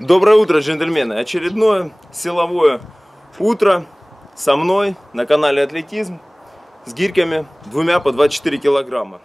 Доброе утро, джентльмены! Очередное силовое утро со мной на канале Атлетизм с гирьками двумя по 24 килограмма.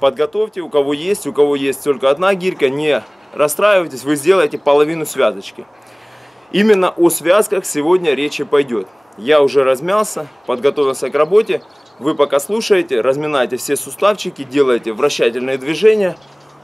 Подготовьте, у кого есть, у кого есть только одна гирька, не расстраивайтесь, вы сделаете половину связочки. Именно о связках сегодня речи пойдет. Я уже размялся, подготовился к работе. Вы пока слушаете, разминаете все суставчики, делаете вращательные движения,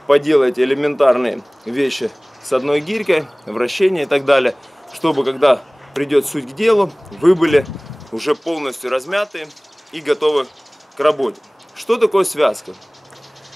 поделаете элементарные вещи с одной гирькой, вращение и так далее, чтобы когда придет суть к делу, вы были уже полностью размяты и готовы к работе. Что такое связка?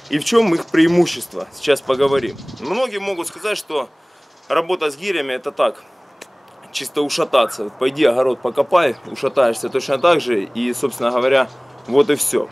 И в чем их преимущество? Сейчас поговорим. Многие могут сказать, что работа с гирями это так, чисто ушататься. Пойди огород покопай, ушатаешься точно так же и, собственно говоря, вот и все.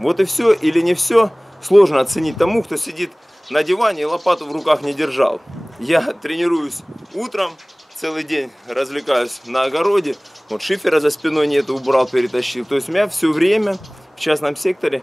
Вот и все или не все, сложно оценить тому, кто сидит на диване и лопату в руках не держал. Я тренируюсь утром, целый день развлекаюсь на огороде. Вот шифера за спиной нет, убрал, перетащил. То есть у меня все время в частном секторе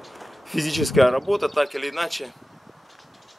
физическая работа так или иначе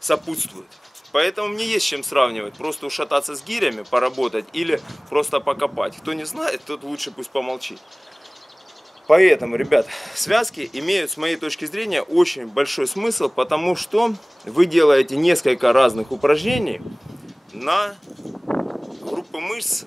сопутствует. Поэтому мне есть чем сравнивать. Просто ушататься с гирями, поработать или просто покопать. Кто не знает, тот лучше пусть помолчит. Поэтому, ребят, связки имеют, с моей точки зрения, очень большой смысл, потому что вы делаете несколько разных упражнений на группы мышц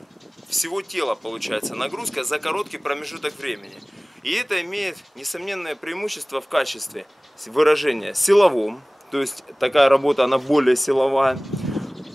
всего тела, получается, нагрузка за короткий промежуток времени. И это имеет несомненное преимущество в качестве выражения силовом, то есть такая работа, она более силовая.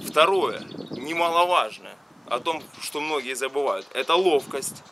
Второе, немаловажное, о том, что многие забывают, это ловкость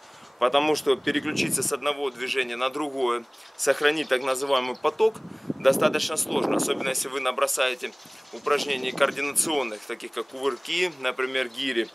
потому что переключиться с одного движения на другое, сохранить так называемый поток достаточно сложно, особенно если вы набросаете упражнений координационных, таких как кувырки, например, гири,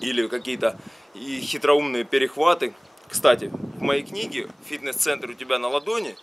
или какие-то хитроумные перехваты. Кстати, в моей книге «Фитнес-центр у тебя на ладони»,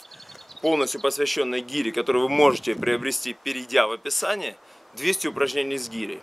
полностью посвященной гире, которую вы можете приобрести, перейдя в описание, 200 упражнений с гирей.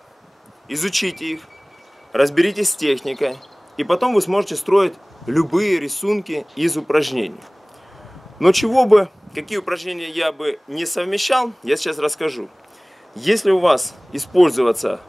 Изучите их, разберитесь с техникой, и потом вы сможете строить любые рисунки из упражнений. Но чего бы, какие упражнения я бы не совмещал, я сейчас расскажу. Если у вас использоваться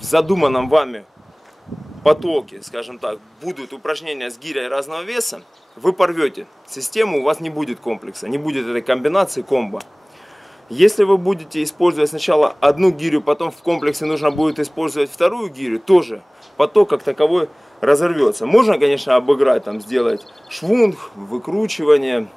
в задуманном вами потоке, скажем так, будут упражнения с гирей разного веса, вы порвете систему, у вас не будет комплекса, не будет этой комбинации комбо. Если вы будете использовать сначала одну гирю, потом в комплексе нужно будет использовать вторую гирю, тоже поток как таковой разорвется. Можно, конечно, обыграть, там, сделать швунг, выкручивание,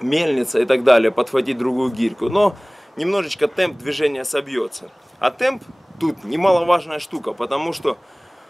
мельница и так далее, подхватить другую гирьку, но немножечко темп движения собьется. А темп тут немаловажная штука, потому что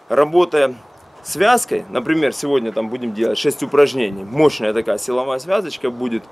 работая связкой, например, сегодня там будем делать 6 упражнений, мощная такая силовая связочка будет,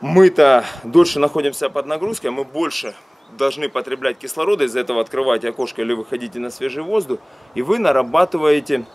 мы-то дольше находимся под нагрузкой, мы больше должны потреблять кислорода, из-за этого открываете окошко или выходите на свежий воздух, и вы нарабатываете,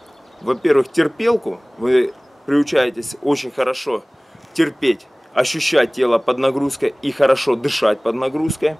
во-первых, терпелку, вы приучаетесь очень хорошо терпеть, ощущать тело под нагрузкой и хорошо дышать под нагрузкой.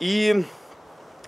И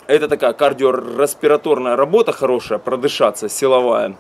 это такая кардиореспираторная работа хорошая, продышаться, силовая,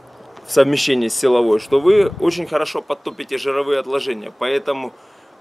в совмещении с силовой, что вы очень хорошо подтопите жировые отложения. Поэтому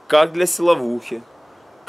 как для силовухи,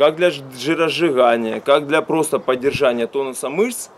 как для жиросжигания, как для просто поддержания тонуса мышц,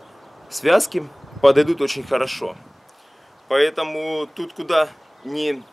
связки подойдут очень хорошо. Поэтому тут куда ни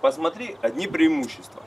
посмотри, одни преимущества.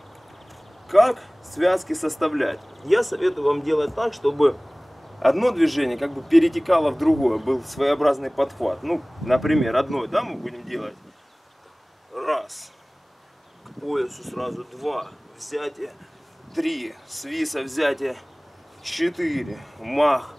Как связки составлять? Я советую вам делать так, чтобы одно движение как бы перетекало в другое, был своеобразный подхват. Ну, например, одно, да, мы будем делать. Раз. К поясу сразу два. Взятие три, свиса взятие, четыре, мах,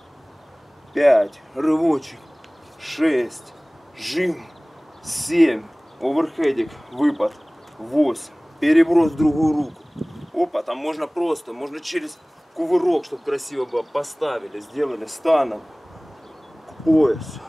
пять, рывочек, шесть, жим, семь, оверхедик, выпад, восемь, переброс в другую руку. Опа, там можно просто, можно через кувырок, чтобы красиво было, поставили, сделали станом к поясу,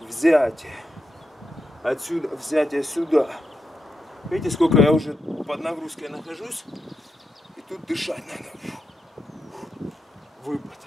взятие, отсюда, взятие сюда. Видите, сколько я уже под нагрузкой нахожусь? Тут дышать надо. Выпад.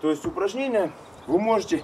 То есть упражнения вы можете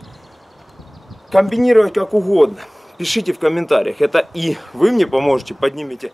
комбинировать как угодно. Пишите в комментариях. Это и вы мне поможете, поднимете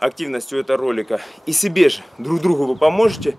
активность у этого ролика. И себе же, друг другу вы поможете,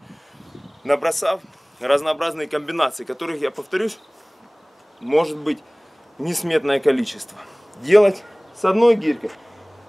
набросав разнообразные комбинации, которых, я повторюсь, может быть несметное количество. Делать с одной гирькой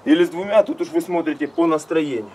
или с двумя, тут уж вы смотрите по настроению.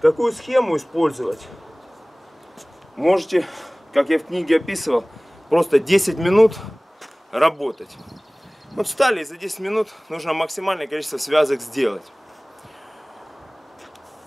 Какую схему использовать? Можете, как я в книге описывал, просто 10 минут работать. Вот встали, и за 10 минут нужно максимальное количество связок сделать.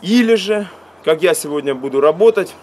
Или же, как я сегодня буду работать,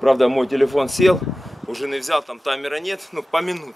правда мой телефон сел, уже не взял, там таймера нет, ну поминутно.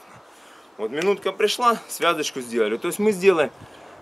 Вот минутка пришла, связочку сделали. То есть мы сделаем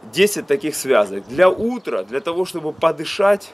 10 таких связок. Для утра, для того, чтобы подышать,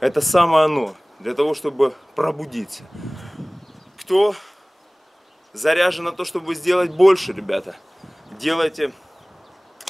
это самое оно. Для того, чтобы пробудиться. Кто заряжен на то, чтобы сделать больше, ребята, делайте,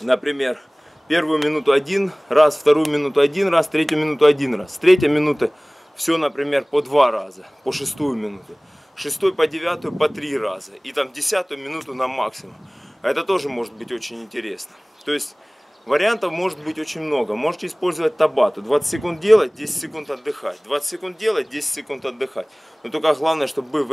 например, первую минуту один раз, вторую минуту один раз, третью минуту один раз. С третьей минуты все, например, по два раза, по шестую минуту. Шестой по девятую по три раза. И там десятую минуту на максимум. Это тоже может быть очень интересно. То есть Вариантов может быть очень много. Можете использовать табату. 20 секунд делать, 10 секунд отдыхать. 20 секунд делать, 10 секунд отдыхать. Но только главное, чтобы вы в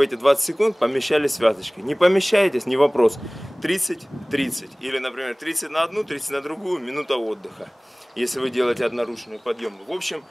эти 20 секунд помещались связочки. Не помещаетесь, не вопрос. 30-30. Или, например, 30 на одну, 30 на другую, минута отдыха. Если вы делаете одноручные подъемы. В общем,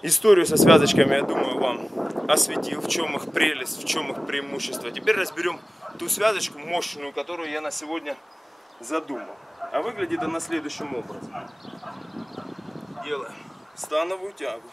историю со связочками, я думаю, вам осветил, в чем их прелесть, в чем их преимущество. Теперь разберем ту связочку мощную, которую я на сегодня задумал. А выглядит она следующим образом. Делаем становую тягу.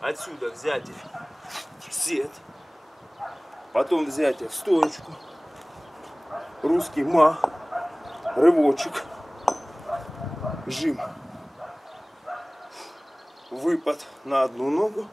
Отсюда взятие сет. Потом взятие в стоечку. Русский мах. Рывочек. Жим. Выпад на одну ногу.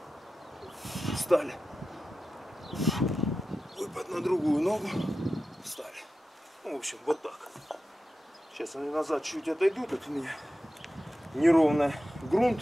Встали. Выпад на другую ногу. Встали. Ну, в общем, вот так. Сейчас они назад чуть отойдут. У меня неровный грунт.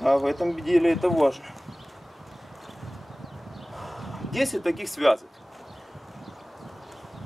А в этом деле это важно. 10 таких связок.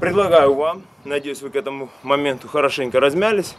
Предлагаю вам, надеюсь, вы к этому моменту хорошенько размялись.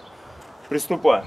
Приступаем.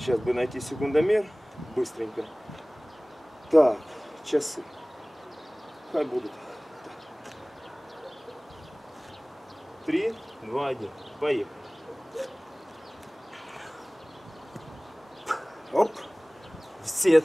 Сейчас бы найти секундомер быстренько. Так, часы. Хай будут. Три, два, один. Поехали. Оп. В сет.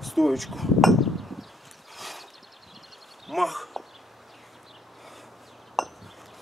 В стоечку. Мах.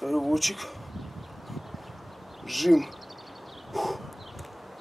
Рывочек. Жим.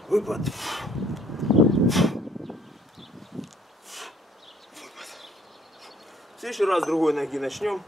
Выпад. В следующий раз другой ноги начнем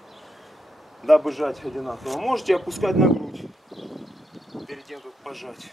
дабы жать одинаково. Можете опускать на грудь перед тем, как пожать.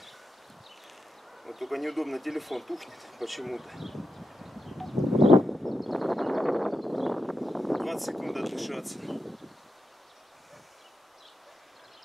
Вот только неудобно, телефон тухнет почему-то. 20 секунд отдышаться.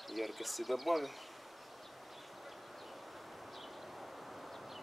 Яркости добавим.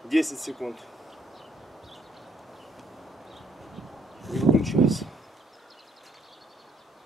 10 секунд. И.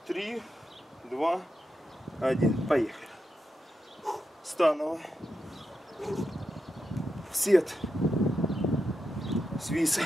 3 два, один. Поехали. Станово. Сет. Свиса.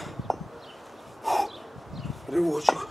Рывочек.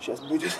Сейчас будет.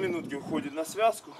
Минутки уходит на связку.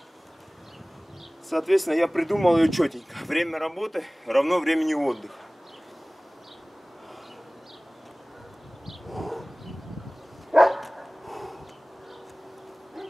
Соответственно, я придумал ее четенько. Время работы равно времени отдыха.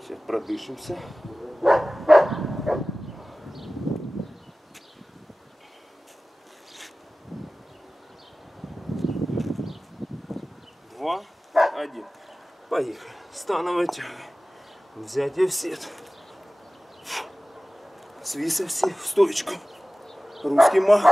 Сейчас продышимся. Два, один. Поехали. Становая тяга Взятие в сет. Свисы все в стоечку. Русский мах.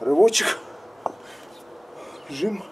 Рывочек. Жим.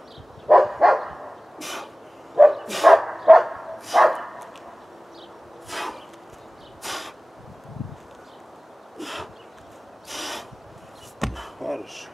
Хорошо.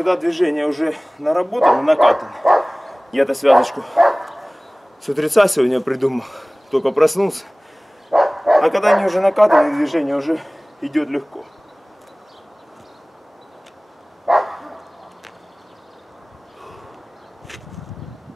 Когда движение уже наработано, накатано. Я-то связочку с утреца сегодня придумал, только проснулся. А когда они уже накатаны, движение уже идет легко.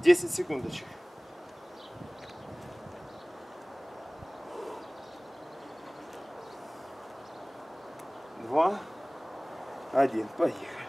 Десять секундочек. Два, один, поехали.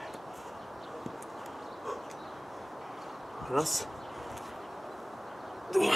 Раз, два,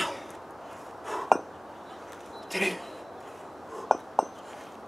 три,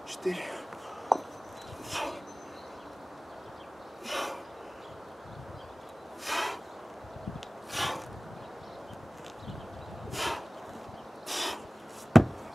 четыре.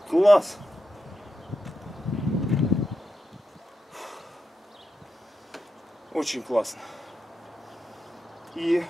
Класс! Очень классно. И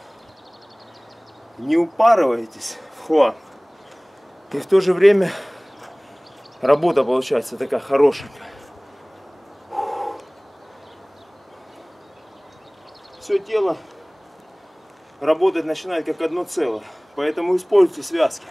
не упарывайтесь в. И в то же время работа получается такая хорошенькая. Все тело работать начинает как одно целое. Поэтому используйте связки.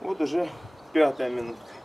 Вот уже пятая минутка.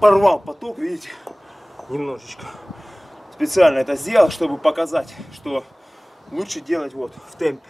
Порвал поток, видите, немножечко. Специально это сделал, чтобы показать, что лучше делать вот в темпе.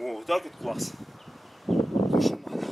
О, вот так вот класс. То, что надо.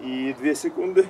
И две секунды.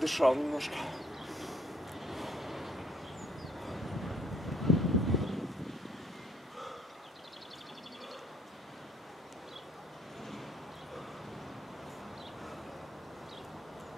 Задышал немножко.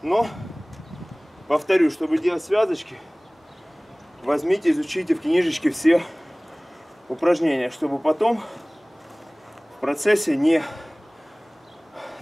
Но, повторю, чтобы делать связочки, возьмите, изучите в книжечке все упражнения, чтобы потом в процессе не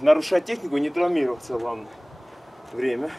нарушать технику, не травмироваться, главное. Время.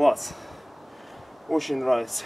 Класс. Очень нравится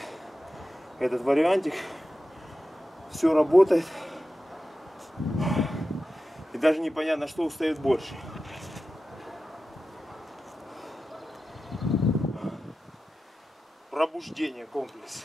этот вариантик. Все работает. И даже непонятно, что устает больше. Пробуждение комплекс.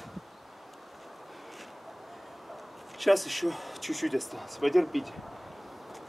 Сейчас еще чуть-чуть осталось. Потерпите.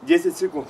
10 секунд.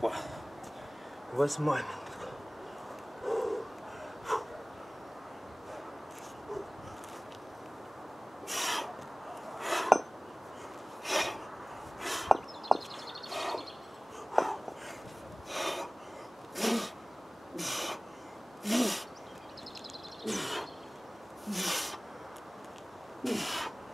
Опа. Восьмая.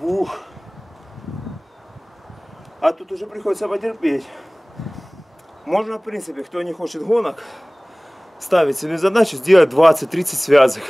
Ух. А тут уже приходится потерпеть. Можно, в принципе, кто не хочет гонок, ставить себе задачу сделать 20-30 связок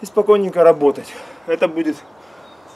и спокойненько работать. Это будет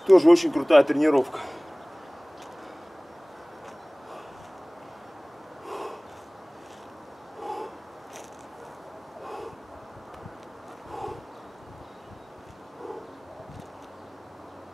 тоже очень крутая тренировка.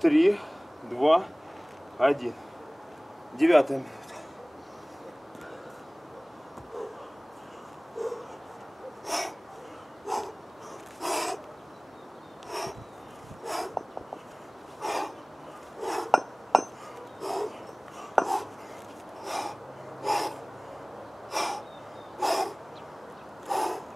Три, два, один. Девятая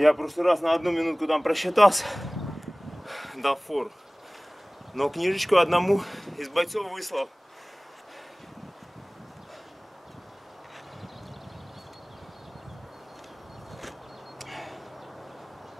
Я в прошлый раз на одну минутку там просчитался, дал фору. Но книжечку одному из бойцов выслал.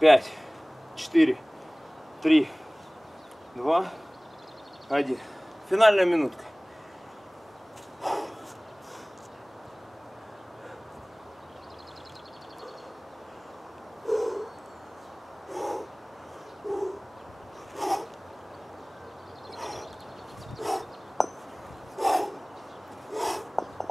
Пять, четыре, три, два, один. Финальная минутка.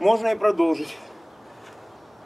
Можно и продолжить.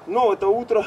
Но это утро,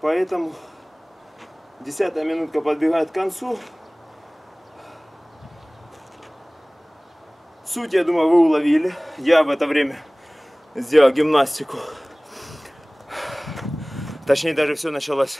поэтому десятая минутка подбегает к концу. Суть, я думаю, вы уловили. Я в это время сделал гимнастику. Точнее, даже все началось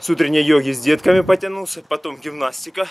с утренней йоги с детками потянулся, потом гимнастика,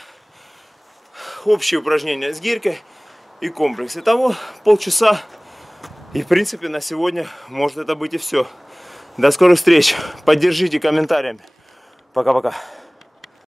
общие упражнения с гирькой и комплекс. Итого полчаса. И в принципе на сегодня может это быть и все. До скорых встреч. Поддержите комментариями. Пока-пока.